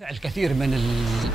الكثير من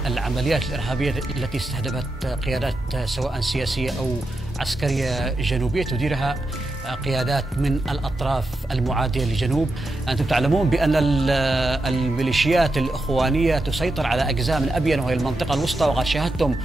العمليات الإرهابية التي استهدفت قيادات سواء سياسية أو عسكرية جنوبية تديرها قيادات من الأطراف المعادية للجنوب. أنتم تعلمون بأن الميليشيات الإخوانية تسيطر على أجزاء من أبين وهي المنطقة الوسطى وقد شاهدتم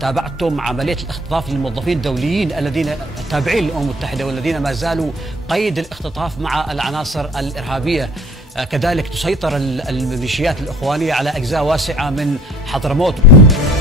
تابعتم عملية الاختطاف للموظفين الدوليين الذين تابعين للأمم المتحدة والذين ما زالوا قيد الاختطاف مع العناصر الإرهابية. كذلك تسيطر الميليشيات الإخوانية على أجزاء واسعة من حضرموت.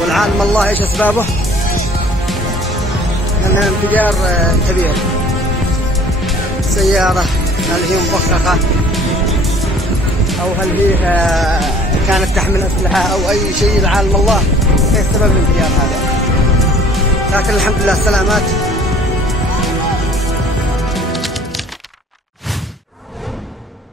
والعالم الله إيش أسبابه؟ أنها انفجار كبير. سيارة هل هي مفخخة أو هل هي كانت تحمل أسلحة أو أي شيء العالم الله؟ إيش سبب الانفجار هذا؟ لكن الحمد لله سلامات